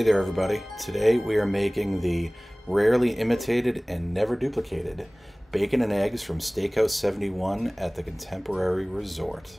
Hey there everybody. Today we are making the rarely imitated and never duplicated bacon and eggs from Steakhouse 71 at the Contemporary Resort.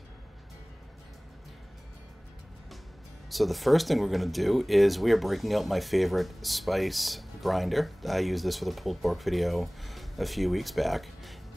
So the first thing we're going to do is we are breaking out my favorite spice grinder. I used this for the pulled pork video a few weeks back.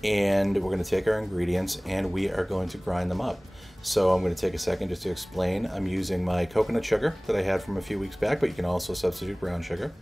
And we're going to take our ingredients and we are going to grind them up. So I'm going to take a second just to explain. I'm using my coconut sugar that I had from a few weeks back, but you can also substitute brown sugar.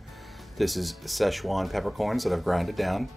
This is Szechuan peppercorns that I've grinded down,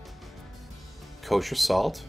kosher salt,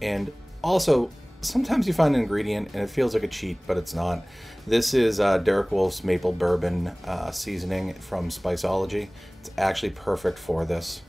and also sometimes you find an ingredient and it feels like a cheat, but it's not. This is uh, Derek Wolf's maple bourbon uh, seasoning from Spiceology. It's actually perfect for this.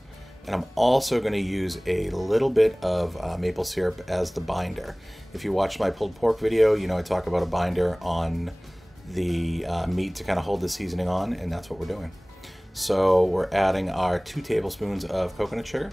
And I'm also going to use a little bit of uh, maple syrup as the binder. If you watched my pulled pork video, you know I talk about a binder on the uh, meat to kind of hold the seasoning on, and that's what we're doing. So we're adding our two tablespoons of coconut sugar,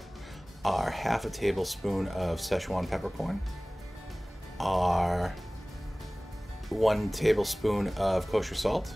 our half a tablespoon of Szechuan peppercorn, our one tablespoon of kosher salt,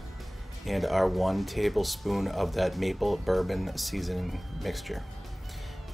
and our one tablespoon of that maple bourbon seasoning mixture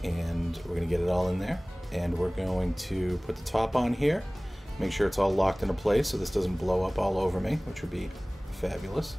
and we're to get it all in there and we're going to put the top on here make sure it's all locked into place so this doesn't blow up all over me which would be fabulous.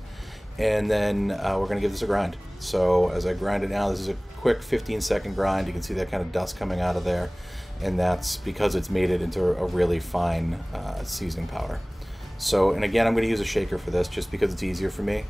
And then uh, we're going to give this a grind. So as I grind it now this is a quick 15 second grind. You can see that kind of dust coming out of there. And that's because it's made it into a really fine uh, seasoning powder. So and again I'm going to use a shaker for this just because it's easier for me.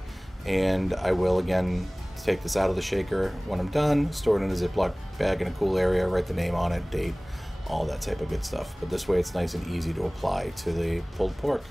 And I will again take this out of the shaker. When I'm done, store it in a Ziploc bag in a cool area, write the name on it, date, all that type of good stuff. But this way it's nice and easy to apply to the pulled pork.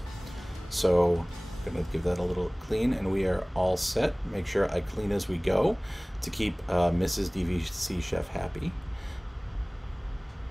So I'm gonna give that a little clean and we are all set. Make sure I clean as we go to keep uh, Mrs. DVC Chef happy.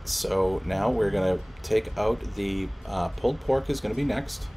So now we're gonna take out the uh, pulled pork is gonna be next.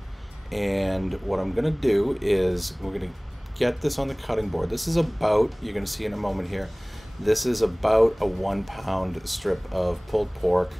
And what I'm gonna do is we're gonna get this on the cutting board. This is about, you're to see in a moment here, this is about a one pound strip of pulled pork,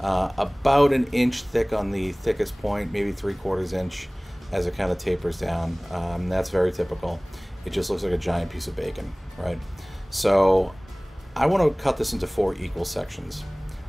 uh, about an inch thick on the thickest point, maybe three quarters inch as it kind of tapers down. Um, that's very typical. It just looks like a giant piece of bacon, right? So I want to cut this into four equal sections.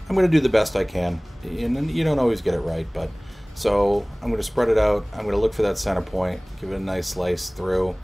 I'm going to do the best I can, and you don't always get it right, but so I'm going to spread it out. I'm going to look for that center point, give it a nice slice through,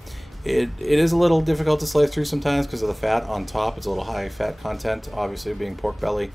it, it is a little difficult to slice through sometimes because of the fat on top. It's a little high fat content, obviously being pork belly.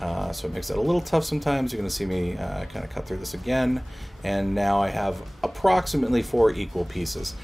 Uh, so it makes it a little tough sometimes. You're going to see me uh, kind of cut through this again. And now I have approximately four equal pieces.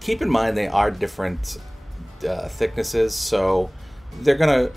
Keep in mind they are different uh, thicknesses, so they're going to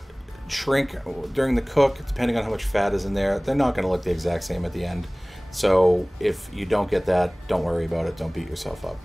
shrink during the cook, depending on how much fat is in there. They're not going to look the exact same at the end. So if you don't get that, don't worry about it. Don't beat yourself up.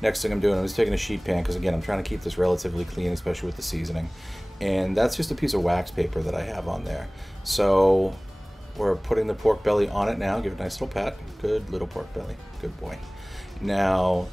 Next thing I'm doing, I'm just taking a sheet pan because again, I'm trying to keep this relatively clean, especially with the seasoning. And that's just a piece of wax paper that I have on there. So we're putting the pork belly on it now. Give it a nice little pat. Good little pork belly. Good boy. Now,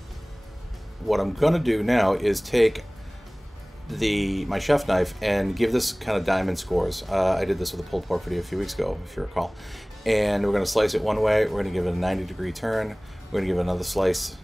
what I'm to do now is take the my chef knife and give this kind of diamond scores. Uh, I did this with a pulled pork video a few weeks ago, if you recall. And we're to slice it one way. We're to give it a 90 degree turn. We're to give it another slice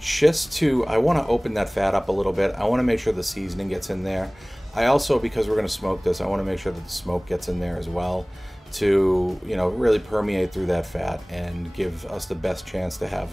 just to, I want to open that fat up a little bit. I want to make sure the seasoning gets in there. I also, because we're going to smoke this, I want to make sure that the smoke gets in there as well to, you know, really permeate through that fat and give us the best chance to have,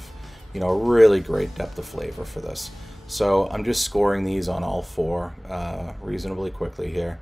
you know, a really great depth of flavor for this. So I'm just scoring these on all four uh, reasonably quickly here.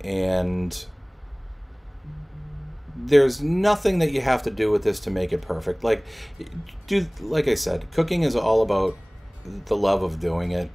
And there's nothing that you have to do with this to make it perfect. Like, do like I said, cooking is all about the love of doing it.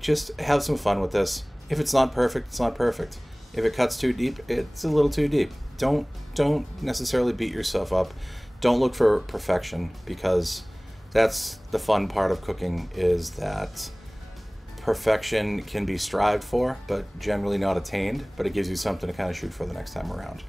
Just have some fun with this. If it's not perfect, it's not perfect. If it cuts too deep, it's a little too deep. Don't don't necessarily beat yourself up. Don't look for perfection because that's the fun part of cooking is that perfection can be strived for, but generally not attained. But it gives you something to kind of shoot for the next time around.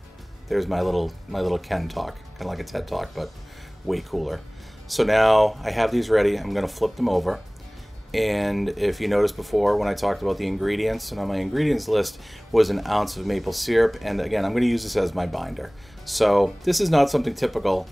There's my little my little Ken talk, kind of like a TED talk, but way cooler. So now I have these ready. I'm going to flip them over. And if you noticed before when I talked about the ingredients, and on my ingredients list was an ounce of maple syrup. And again, I'm going to use this as my binder. So this is not something typical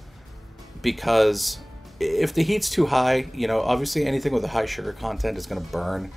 because if the heat's too high, you know, obviously anything with a high sugar content is going to burn.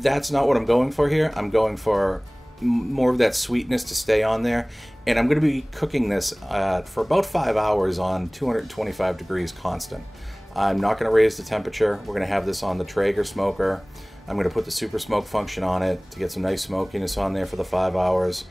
That's not what I'm going for here. I'm going for more of that sweetness to stay on there. And I'm going to be cooking this uh, for about five hours on 225 degrees constant. I'm not going to raise the temperature. We're going to have this on the Traeger smoker. I'm going to put the super smoke function on it to get some nice smokiness on there for the five hours.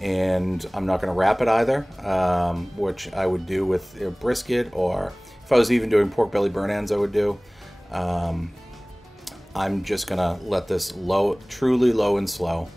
And I'm not going to wrap it either, um, which I would do with a brisket or if I was even doing pork belly burnt ends, I would do. Um, I'm just going to let this low, truly low and slow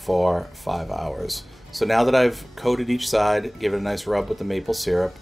for five hours. So now that I've coated each side, give it a nice rub with the maple syrup,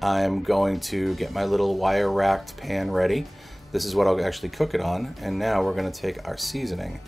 I'm going to get my little wire racked pan ready. This is what I'll actually cook it on. And now we're gonna take our seasoning.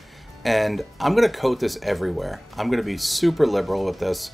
And I'm gonna coat this everywhere. I'm gonna be super liberal with this.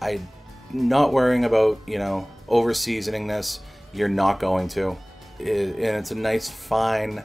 I'm not worrying about, you know, over seasoning this. You're not going to. It, and it's a nice fine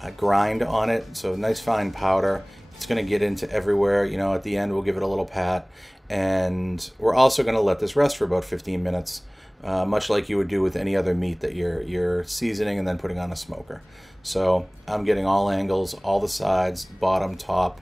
uh, grind on it. So nice fine powder. It's gonna get into everywhere. You know, at the end, we'll give it a little pat. And we're also gonna let this rest for about 15 minutes uh, much like you would do with any other meat that you're you're seasoning and then putting on a smoker. So I'm getting all angles, all the sides, bottom, top,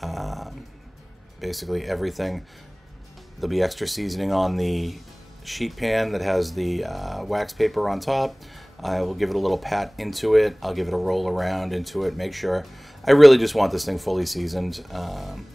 um, basically everything. There'll be extra seasoning on the sheet pan that has the uh, wax paper on top. I will give it a little pat into it. I'll give it a roll around into it. Make sure. I really just want this thing fully seasoned. Um,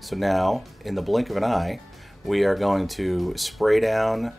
so now, in the blink of an eye, we are going to spray down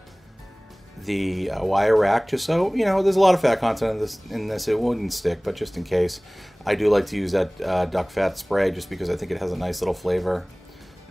the uh, wire rack just so you know there's a lot of fat content in this in this. It wouldn't stick but just in case. I do like to use that uh, duck fat spray just because I think it has a nice little flavor.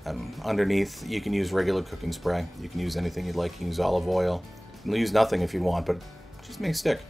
Um, underneath you can use regular cooking spray. You can use anything you'd like. You can use olive oil. Use nothing if you want but just make stick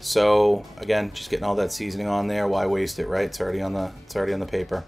so again just getting all that seasoning on there why waste it right it's already on the it's already on the paper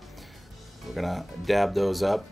we're gonna dab those up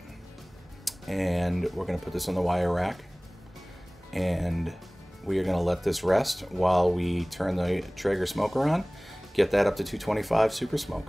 and we're gonna put this on the wire rack and we are to let this rest while we turn the Traeger smoker on, get that up to 225 super smoke.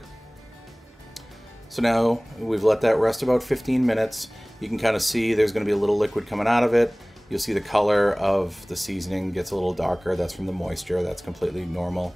So now we've let that rest about 15 minutes. You can kind of see there's to be a little liquid coming out of it. You'll see the color of the seasoning gets a little darker. That's from the moisture. That's completely normal.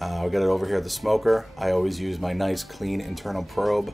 Uh, I got it over here at the smoker. I always use my nice clean internal probe.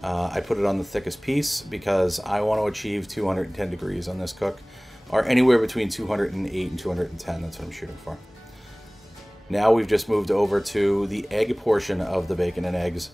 Uh, I put it on the thickest piece because I want to achieve 210 degrees on this cook or anywhere between 208 and 210. That's what I'm shooting for. Now we've just moved over to the egg portion of the bacon and eggs.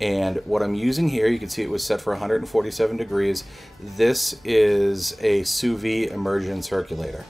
And what I'm using here, you can see it was set for 147 degrees. This is a sous vide immersion circulator.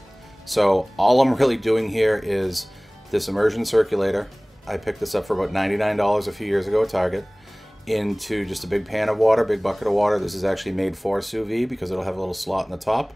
So all I'm really doing here is this immersion circulator. I picked this up for about $99 a few years ago at Target into just a big pan of water, big bucket of water. This is actually made for sous vide because it'll have a little slot in the top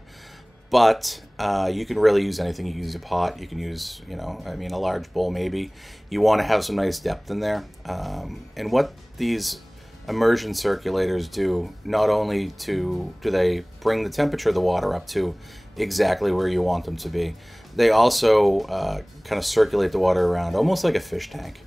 but uh, you can really use anything. You can use a pot. You can use, you know, I mean, a large bowl maybe. You want to have some nice depth in there. Um, and what these immersion circulators do, not only to do they bring the temperature of the water up to exactly where you want them to be, they also uh, kind of circulate the water around, almost like a fish tank.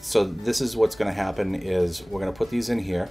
So this is what's going to happen is we're going to put these in here.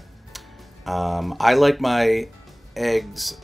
Um, I like my eggs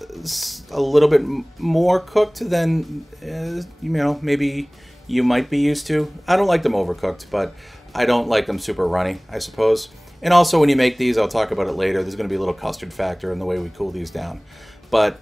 a little bit more cooked than uh, you know maybe you might be used to. I don't like them overcooked, but I don't like them super runny, I suppose. And also when you make these, I'll talk about it later, there's going to be a little custard factor in the way we cool these down. But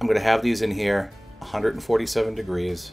I'm going to have these in here 147 degrees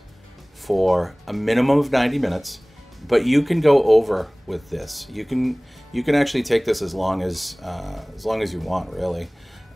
for a minimum of 90 minutes. But you can go over with this. You can you can actually take this as long as uh, as long as you want, really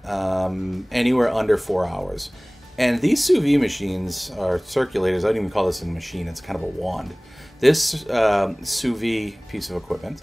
um, anywhere under four hours. And these sous vide machines are circulators. I don't even call this a machine. It's kind of a wand. This um, sous vide piece of equipment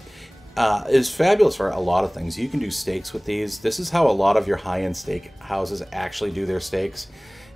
uh, is fabulous for a lot of things. You can do steaks with these. This is how a lot of your high-end steak houses actually do their steaks.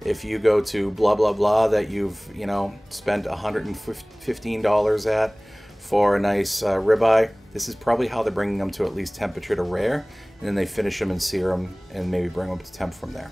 If you go to blah blah blah that you've you know spent $115 at for a nice uh, ribeye, this is probably how they're bringing them to at least temperature to rare, and then they finish them and sear them and maybe bring them to temp from there.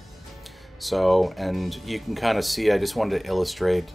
So, and you can kind of see, I just wanted to illustrate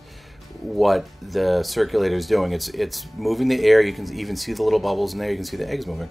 what the circulator is doing. It's, it's moving the air. You can even see the little bubbles in there. You can see the eggs moving.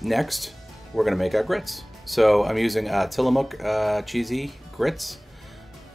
Next, we're going to make our grits. So I'm using uh, Tillamook uh, cheesy grits.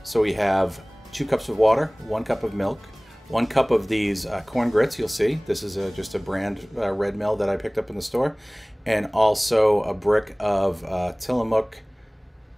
So we have two cups of water, one cup of milk, one cup of these uh, corn grits, you'll see. This is a, just a brand uh, red mill that I picked up in the store. And also a brick of uh, Tillamook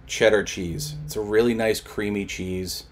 cheddar cheese. It's a really nice creamy cheese.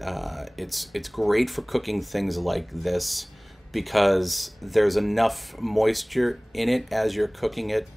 Uh, it's it's great for cooking things like this because there's enough moisture in it as you're cooking it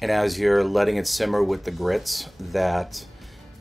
and as you're letting it simmer with the grits that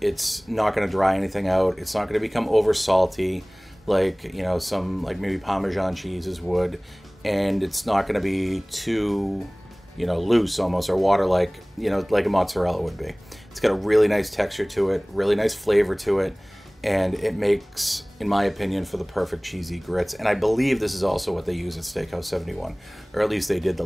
it's not going to dry anything out. It's not going to become over salty like, you know, some like maybe Parmesan cheeses would. And it's not going to be too, you know, loose almost or water like, you know, like a mozzarella would be. It's got a really nice texture to it, really nice flavor to it. And it makes, in my opinion, for the perfect cheesy grits. And I believe this is also what they use at Steakhouse 71, or at least they did the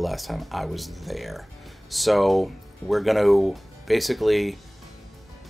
last time I was there. So we're to basically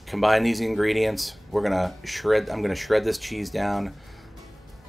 combine these ingredients. We're gonna shred. I'm gonna shred this cheese down.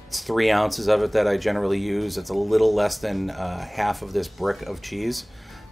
It's three ounces of it that I generally use. It's a little less than uh, half of this brick of cheese,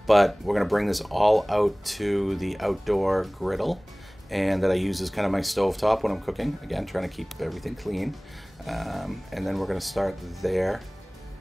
but we're gonna bring this all out to the outdoor griddle, and that I use as kind of my stove top when I'm cooking. Again, trying to keep everything clean, um, and then we're gonna start there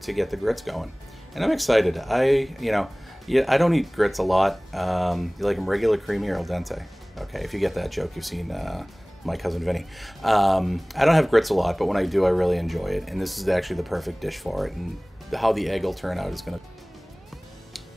to get the grits going. And I'm excited. I, you know, yeah, I don't eat grits a lot. Um, you like them regular, creamy, or al dente? Okay, if you get that joke, you've seen uh, my cousin Vinny. Um, I don't have grits a lot, but when I do, I really enjoy it. And this is actually the perfect dish for it. And how the egg will turn out is to.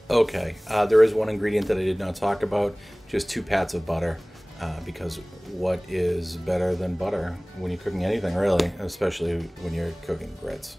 Okay, uh, there is one ingredient that I did not talk about, just two pats of butter. Uh, because what is better than butter when you're cooking anything, really, especially when you're cooking grits?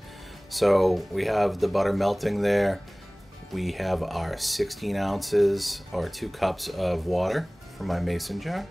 So we have the butter melting there we have our 16 ounces or two cups of water from my mason jar.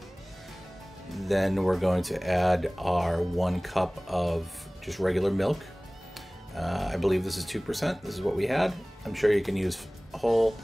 Then we're going to add our one cup of just regular milk. Uh, I believe this is 2%. This is what we had. I'm sure you can use whole.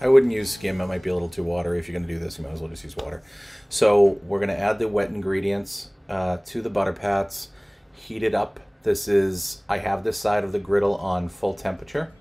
I wouldn't use skim. It might be a little too watery. If you're going to do this, you might as well just use water. So we're going to add the wet ingredients uh, to the butter pats, heat it up. This is, I have this side of the griddle on full temperature.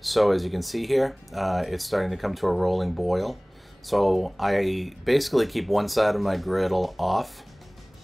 So as you can see here, uh, it's starting to come to a rolling boil. So I basically keep one side of my griddle off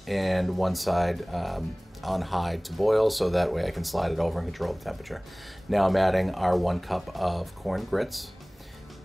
and one side um, on high to boil so that way I can slide it over and control the temperature. Now I'm adding our one cup of corn grits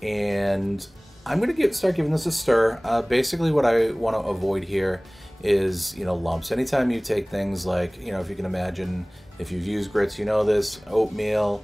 and I'm gonna get start giving this a stir. Uh, basically what I want to avoid here is you know lumps. Anytime you take things like you know if you can imagine if you've used grits you know this oatmeal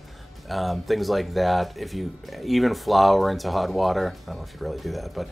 um, things like that. If you even flour into hot water, I don't know if you'd really do that, but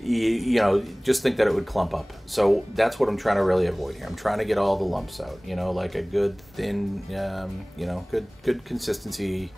you, you, know, just think that it would clump up. So that's what I'm trying to really avoid here. I'm trying to get all the lumps out. You know, like a good thin, um, you know, good good consistency,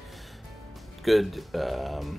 good um,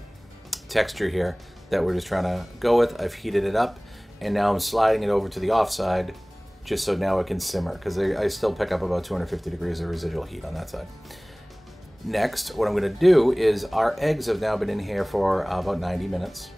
texture here that we're just trying to go with. I've heated it up, and now I'm sliding it over to the offside, just so now it can simmer because I still pick up about 250 degrees of residual heat on that side. Next, what I'm going to do is our eggs have now been in here for about 90 minutes.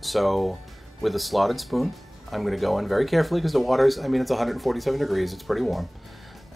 So with a slotted spoon, I'm going to go in very carefully because the water's, I mean, it's 147 degrees. It's pretty warm.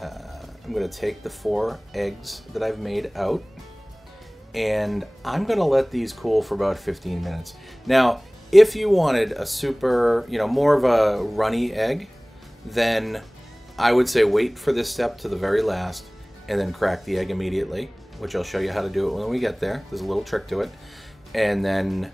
Uh, I'm going to take the four eggs that I've made out and I'm to let these cool for about 15 minutes. Now, if you wanted a super, you know, more of a runny egg, then I would say wait for this step to the very last and then crack the egg immediately, which I'll show you how to do it when we get there. There's a little trick to it. And then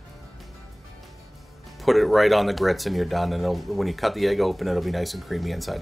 put it right on the grits and you're done. And when you cut the egg open, it'll be nice and creamy inside.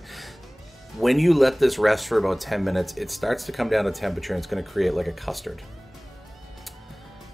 When you let this rest for about 10 minutes, it starts to come down to temperature and it's going to create like a custard.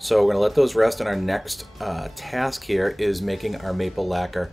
So we're to let those rest and our next uh, task here is making our maple lacquer.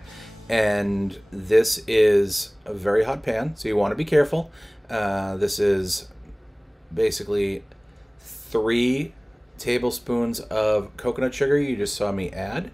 And this is a very hot pan, so you want to be careful. Uh, this is basically three tablespoons of coconut sugar you just saw me add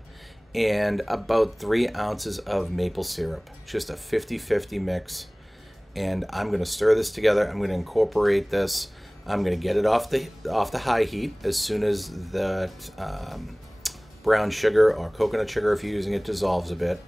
and about three ounces of maple syrup just a 50-50 mix and I'm going to stir this together I'm going to incorporate this I'm going to get it off the off the high heat as soon as the um, brown sugar or coconut sugar if you're using it dissolves a bit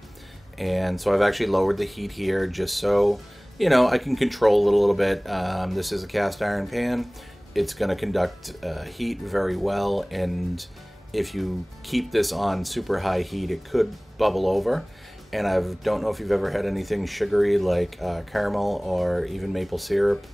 and so I've actually lowered the heat here just so you know, I can control it a little bit. Um, this is a cast iron pan. It's going to conduct uh, heat very well, and if you keep this on super high heat, it could bubble over. And I don't know if you've ever had anything sugary like uh, caramel or even maple syrup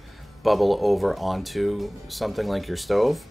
bubble over onto something like your stove,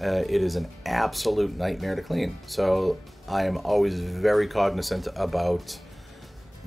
uh, it is an absolute nightmare to clean. So I am always very cognizant about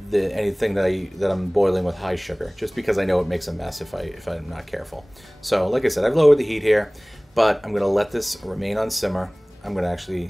the anything that I that I'm boiling with high sugar, just because I know it makes a mess if I if I'm not careful. So like I said, I've lowered the heat here, but I'm gonna let this remain on simmer. I'm gonna actually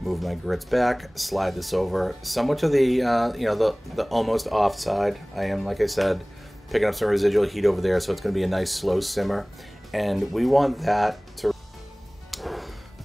move my grits back, slide this over somewhat to the uh, you know the the almost off side. I am like I said, picking up some residual heat over there, so it's gonna be a nice slow simmer, and we want that to.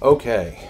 Okay,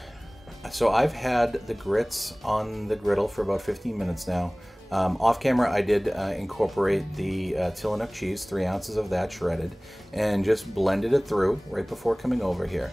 so I've had the grits on the griddle for about 15 minutes now. Um, off camera, I did uh, incorporate the uh, Tillamook cheese, three ounces of that shredded, and just blended it through right before coming over here.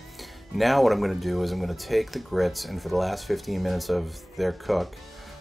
Now what I'm going to do is I'm going to take the grits, and for the last 15 minutes of their cook,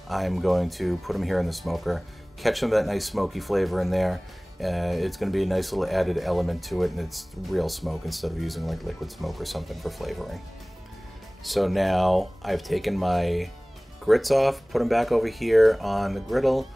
I'm going to put them here in the smoker, catch some of that nice smoky flavor in there. Uh, it's going to be a nice little added element to it, and it's real smoke instead of using like liquid smoke or something for flavoring. So now I've taken my grits off, put them back over here on the griddle.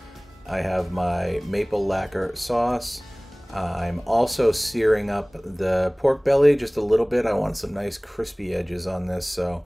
I have my maple lacquer sauce. I'm also searing up the pork belly just a little bit. I want some nice crispy edges on this, so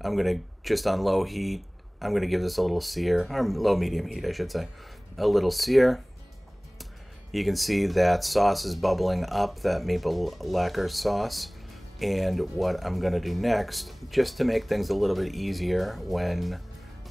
I'm gonna just on low heat. I'm gonna give this a little sear, or low medium heat, I should say, a little sear. You can see that sauce is bubbling up, that maple lacquer sauce. And what I'm gonna do next, just to make things a little bit easier when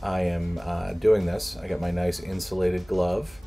I am uh, doing this. I got my nice insulated glove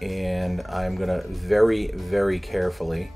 and I'm gonna very, very carefully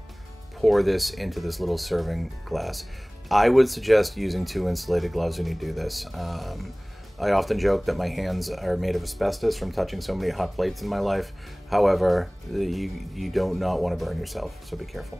pour this into this little serving glass. I would suggest using two insulated gloves when you do this. Um, I often joke that my hands are made of asbestos from touching so many hot plates in my life. However, you, you don't not want to burn yourself, so be careful.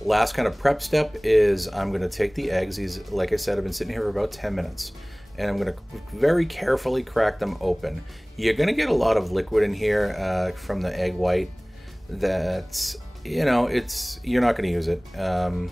Last kind of prep step is I'm going to take the eggs. These, like I said, I've been sitting here for about 10 minutes and I'm going to very carefully crack them open. You're going to get a lot of liquid in here uh, from the egg white that's, you know, it's you're not going to use it. Um,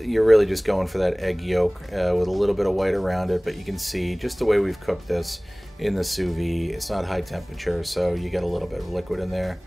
you're really just going for that egg yolk uh, with a little bit of white around it, but you can see just the way we've cooked this in the sous vide, it's not high temperature, so you get a little bit of liquid in there.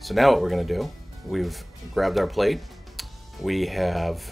So now what we're going to do, we've grabbed our plate, we have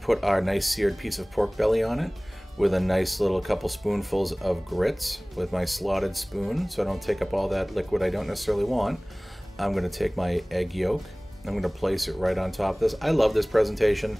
put our nice seared piece of pork belly on it, with a nice little couple spoonfuls of grits with my slotted spoon so I don't take up all that liquid I don't necessarily want. I'm going to take my egg yolk. I'm going to place it right on top of this. I love this presentation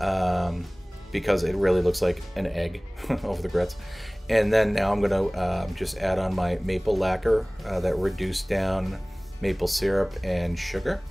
um, because it really looks like an egg over the grits. And then now I'm going to uh, just add on my maple lacquer, uh, that reduced down maple syrup and sugar.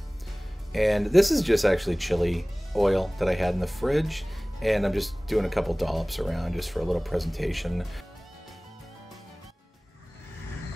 And this is just actually chili oil that I had in the fridge and I'm just doing a couple dollops around just for a little presentation.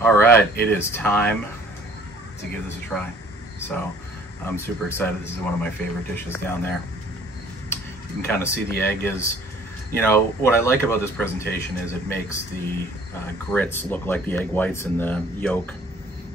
All right, it is time to give this a try. So I'm super excited. This is one of my favorite dishes down there. You can kind of see the egg is, you know, what I like about this presentation is it makes the uh, grits look like the egg whites and the yolk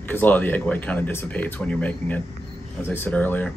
because a lot of the egg white kind of dissipates when you're making it, as I said earlier.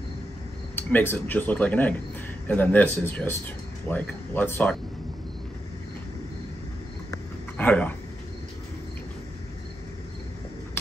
Makes it just look like an egg. And then this is just like, let's talk. Oh yeah.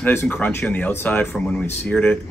Nice and crunchy on the outside from when we seared it.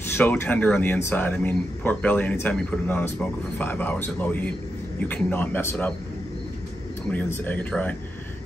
So tender on the inside. I mean, pork belly, anytime you put it on a smoker for five hours at low heat, you cannot mess it up. I'm gonna give this egg a try. You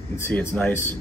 can see it's nice.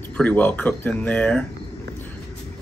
It's pretty well cooked in there.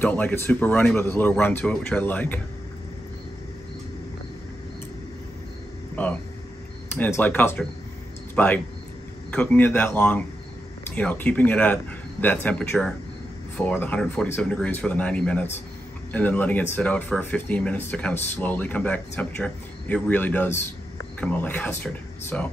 Don't like it super runny, but there's a little run to it, which I like. Oh, and it's like custard. It's by cooking it that long, you know, keeping it at that temperature for the 147 degrees for the 90 minutes, and then letting it sit out for 15 minutes to kind of slowly come back to temperature, it really does come out like custard. So,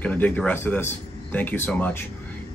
gonna dig the rest of this. Thank you so much.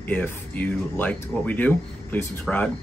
If you liked what we do, please subscribe.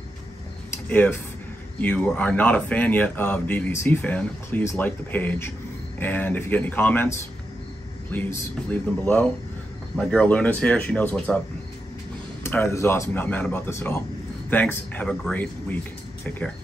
If you are not a fan yet of DVC Fan, please like the page. And if you get any comments, please leave them below. My girl Luna's here. She knows what's up. All right, this is awesome. Not mad about this at all. Thanks. Have a great week. Take care.